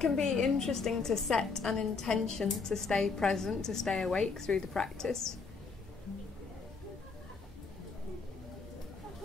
can be interesting to set an intention to stay present, to stay awake through the practice.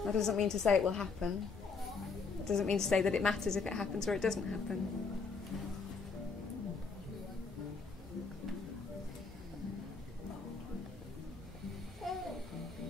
That doesn't mean to say it will happen. It doesn't mean to say that it matters if it happens or it doesn't happen.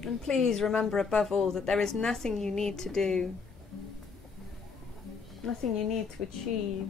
And please remember above all that there is nothing you need to do, nothing you need to achieve,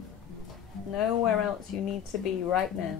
nowhere else you need to be right now.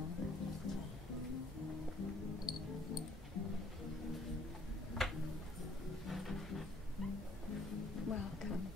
Welcome.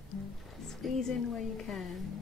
Squeeze in where you can.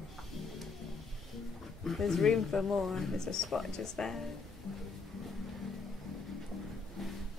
There's room for more. There's a spot just there.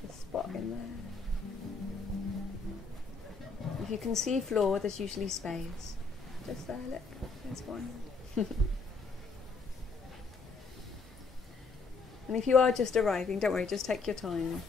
A spot in there. If you can see floor, there's usually space. Just there, look. There's one. and if you are just arriving, don't worry, just take your time.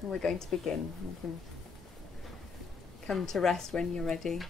And we're going to begin. You can come to rest when you're ready.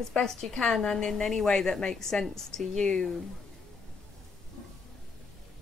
As best you can and in any way that makes sense to you.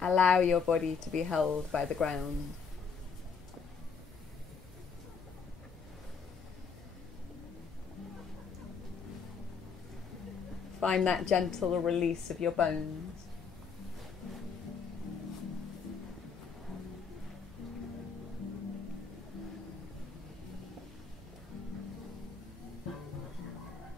Allow your body to be held by the ground. Find that gentle release of your bones.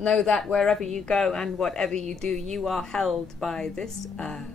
Know that wherever you go and whatever you do, you are held by this earth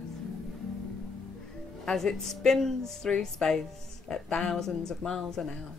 as it spins through space at thousands of miles an hour,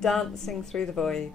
dancing through the void.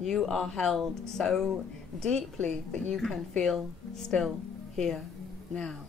You are held so deeply that you can feel still here now.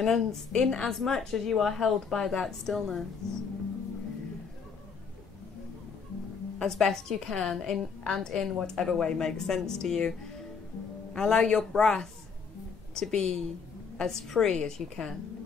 And in as much as you are held by that stillness, as best you can, in, and in whatever way makes sense to you, allow your breath to be as free as you can.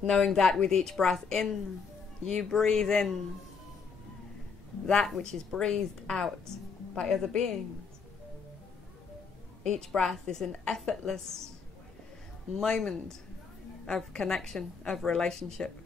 Knowing that with each breath in, you breathe in that which is breathed out by other beings. Each breath is an effortless moment of connection, of relationship.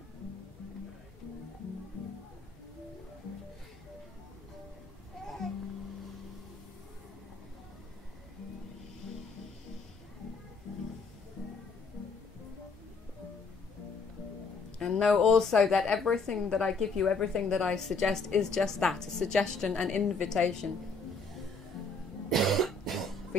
And know also that everything that I give you, everything that I suggest, is just that a suggestion, an invitation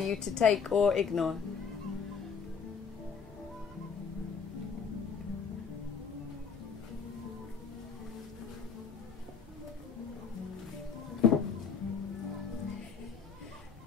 you to take or ignore.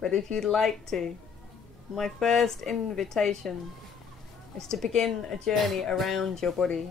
But if you'd like to, my first invitation is to begin a journey around your body.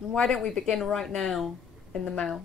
And why don't we begin right now in the mouth?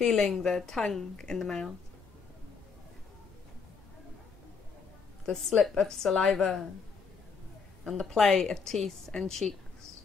Feeling the tongue in the mouth, the slip of saliva, and the play of teeth and cheeks.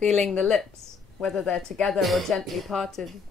Feeling the lips, whether they're together or gently parted.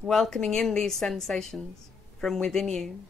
Welcoming in these sensations from within you.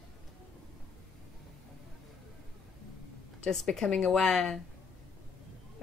Just becoming aware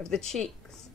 of the cheeks.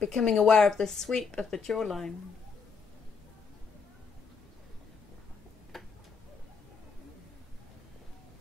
Becoming aware of the sweep of the jawline.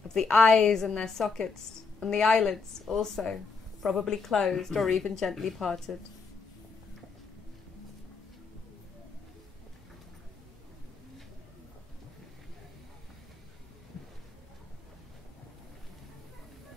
Of the eyes and their sockets, and the eyelids also, probably closed or even gently parted.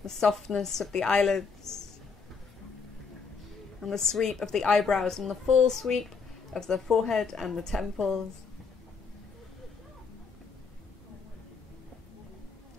The softness of the eyelids, and the sweep of the eyebrows, and the full sweep of the forehead and the temples.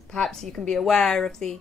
Perhaps you can be aware of the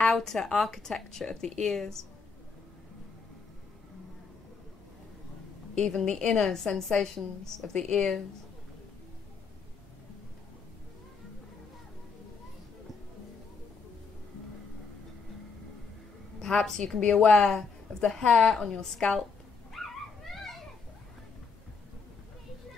outer architecture of the ears, even the inner sensations of the ears. Perhaps you can be aware of the hair on your scalp,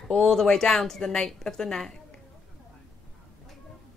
all the way down to the nape of the neck,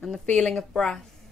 and the feeling of breath,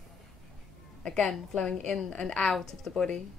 again flowing in and out of the body.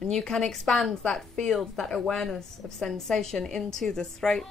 And you can expand that field, that awareness of sensation into the throat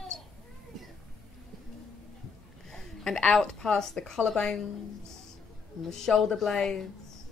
and out past the collarbones and the shoulder blades,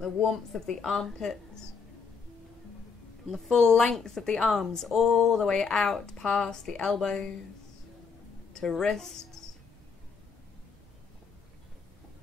the warmth of the armpits, and the full length of the arms all the way out past the elbows to wrists.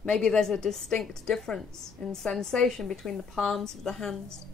Maybe there's a distinct difference in sensation between the palms of the hands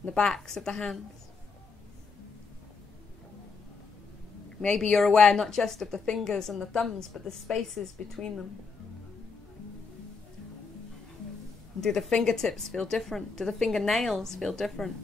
and the backs of the hands. Maybe you're aware not just of the fingers and the thumbs, but the spaces between them. Do the fingertips feel different? Do the fingernails feel different?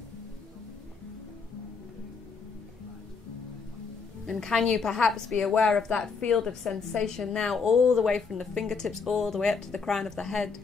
And can you perhaps be aware of that field of sensation now, all the way from the fingertips, all the way up to the crown of the head?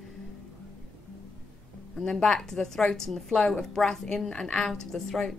And then back to the throat and the flow of breath in and out of the throat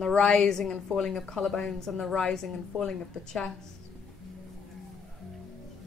the rising and falling of collarbones and the rising and falling of the chest,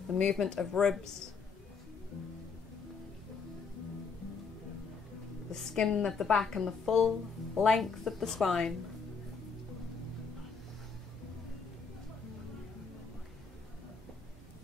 the movement of ribs, the skin of the back and the full length of the spine.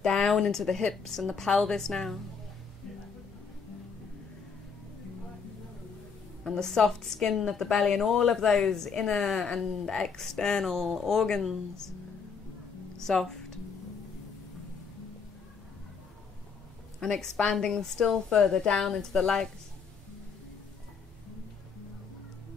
Down into the hips and the pelvis now. And the soft skin of the belly and all of those inner and external organs soft. And expanding still further down into the legs,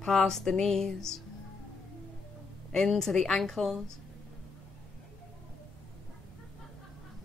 past the knees, into the ankles.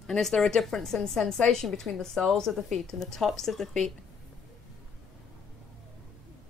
And is there a difference in sensation between the soles of the feet and the tops of the feet?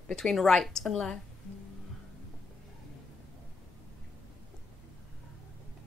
Between right and left?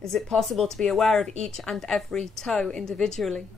Is it possible to be aware of each and every toe individually?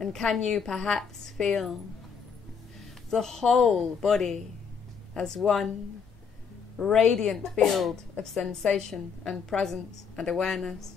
And can you perhaps feel the whole body as one radiant field of sensation and presence and awareness?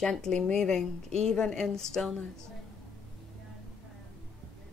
Gently moving even in stillness,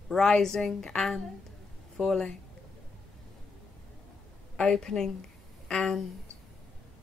rising and falling, opening and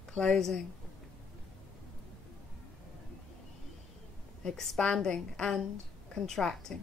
closing, expanding and contracting.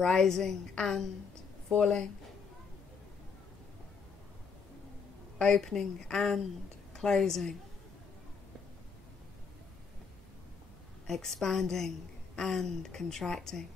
Rising and falling, opening and closing, expanding and contracting.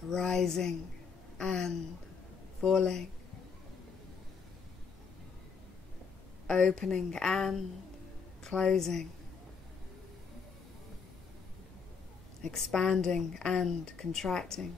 Rising and falling. Opening and closing, expanding and contracting.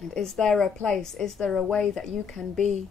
And is there a place, is there a way that you can be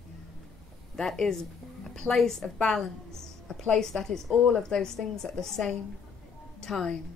that is a place of balance, a place that is all of those things at the same time?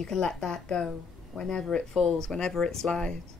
You can let that go whenever it falls, whenever it slides.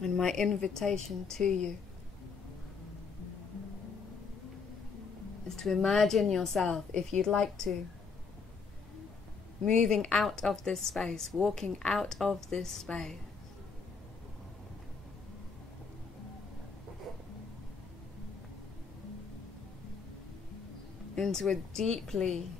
And my invitation to you is to imagine yourself, if you'd like to, moving out of this space, walking out of this space. Into a deeply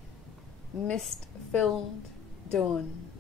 mist filled dawn.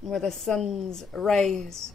Where the sun's rays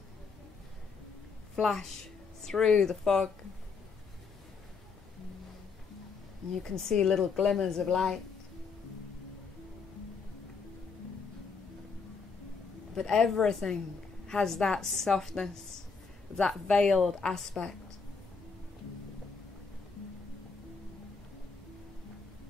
flash through the fog. You can see little glimmers of light. But everything has that softness, that veiled aspect.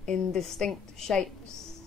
In distinct shapes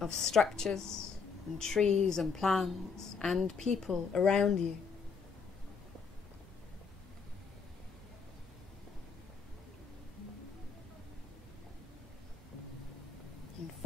of structures and trees and plants and people around you.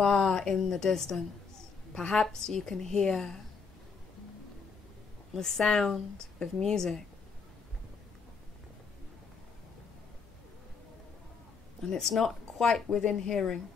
Far in the distance, perhaps you can hear the sound of music. And it's not quite within hearing.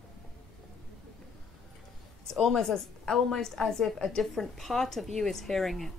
It's almost as almost as if a different part of you is hearing it.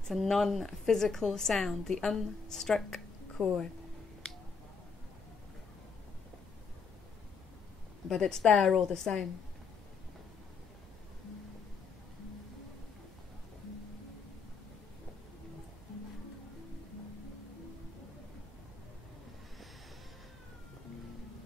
It's a non-physical sound, the unstruck chord. But it's there all the same.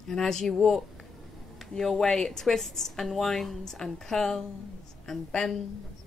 And as you walk your way, it twists and winds and curls and bends.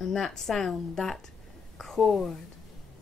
And that sound, that chord,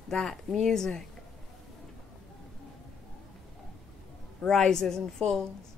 that music rises and falls,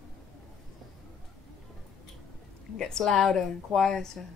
gets louder and quieter.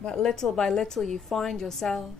But little by little, you find yourself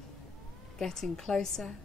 getting closer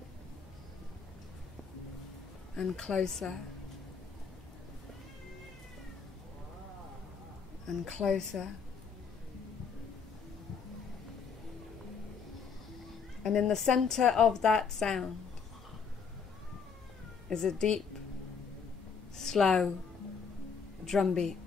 and closer and closer. And in the center of that sound, is a deep, slow drumbeat.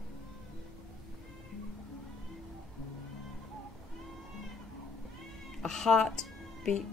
A heartbeat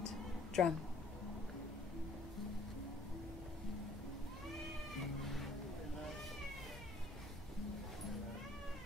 drum.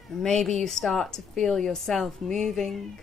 And maybe you start to feel yourself moving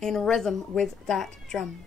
in rhythm with that drum.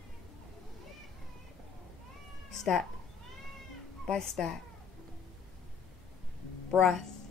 Step by step, breath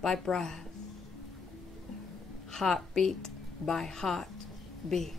by breath, heartbeat by heartbeat.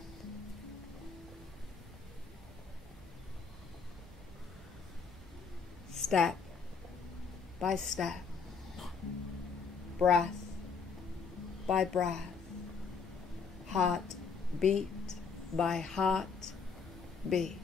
Step by step, breath by breath, heart beat by heart beat.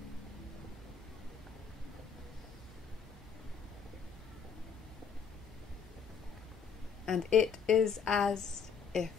And it is as if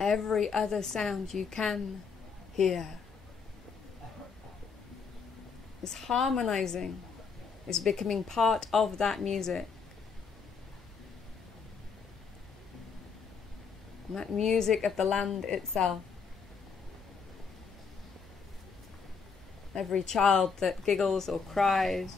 every other sound you can hear is harmonizing, is becoming part of that music. And that music of the land itself. Every child that giggles or cries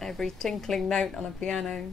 every tinkling note on a piano,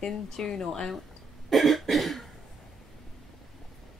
in tune or out,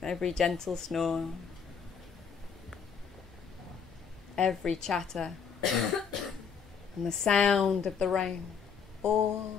every gentle snore, every chatter, and the sound of the rain, all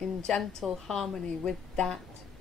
in gentle harmony with that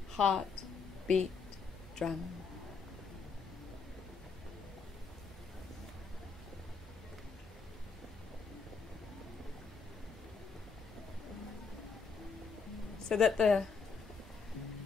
heart beat drum. So that the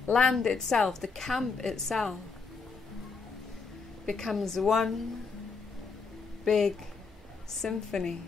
land itself, the camp itself, becomes one big symphony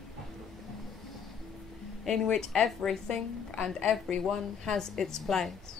in which everything and everyone has its place,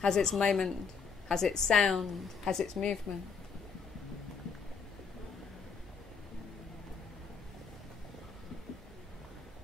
has its moment, has its sound, has its movement.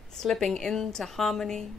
Slipping into harmony,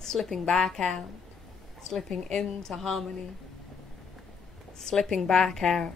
slipping back out, slipping into harmony, slipping back out,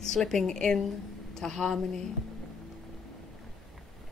slipping in to harmony,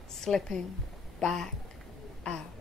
slipping back out.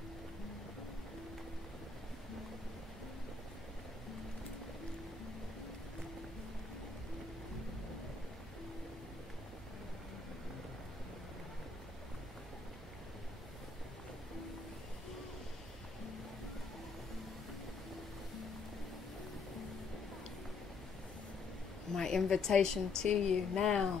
My invitation to you now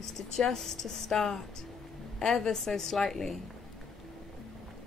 is to just to start ever so slightly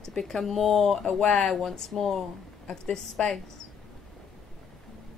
to become more aware once more of this space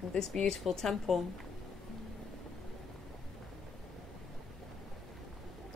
of this beautiful temple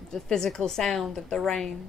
of the physical sound of the rain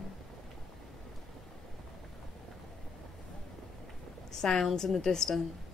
sounds in the distance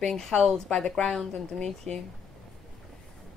being held by the ground underneath you,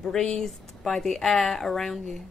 breathed by the air around you.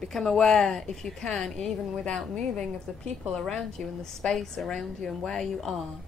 Become aware, if you can, even without moving, of the people around you and the space around you and where you are.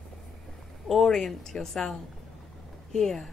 Orient yourself here.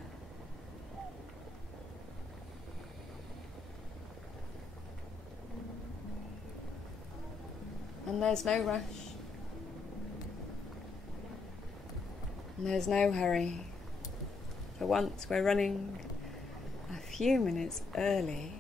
And there's no rush. There's no hurry. For once, we're running a few minutes early.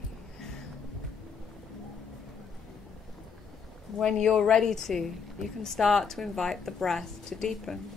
When you're ready to, you can start to invite the breath to deepen.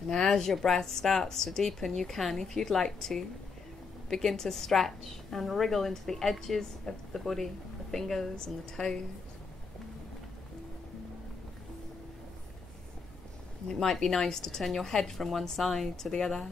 And as your breath starts to deepen, you can, if you'd like to, begin to stretch and wriggle into the edges of the body, the fingers and the toes. And it might be nice to turn your head from one side to the other.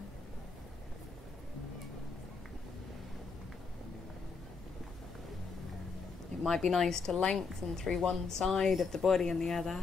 It might be nice to lengthen through one side of the body and the other.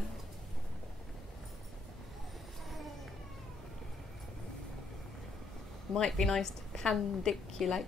Might be nice to pandiculate,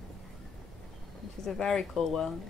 which is a very cool word.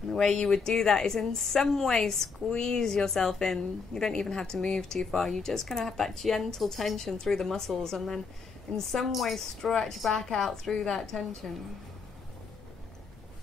And the way you would do that is in some way squeeze yourself in. You don't even have to move too far. You just kind of have that gentle tension through the muscles and then in some way stretch back out through that tension.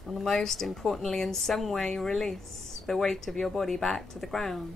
And most importantly, in some way release the weight of your body back to the ground.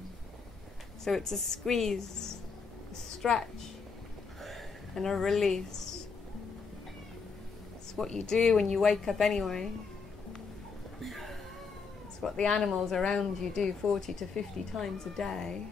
So it's a squeeze, a stretch, and a release. It's what you do when you wake up anyway. It's what the animals around you do 40 to 50 times a day.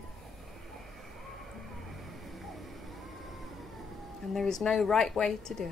And there is no right way to do it.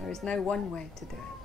There is no one way to do it.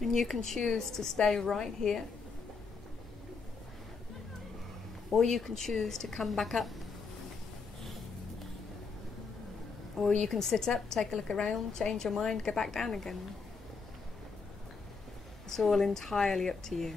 And you can choose to stay right here. Or you can choose to come back up. Or you can sit up, take a look around, change your mind, go back down again. It's all entirely up to you.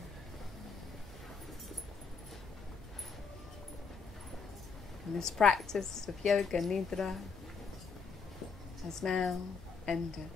And this practice of yoga nidra has now ended.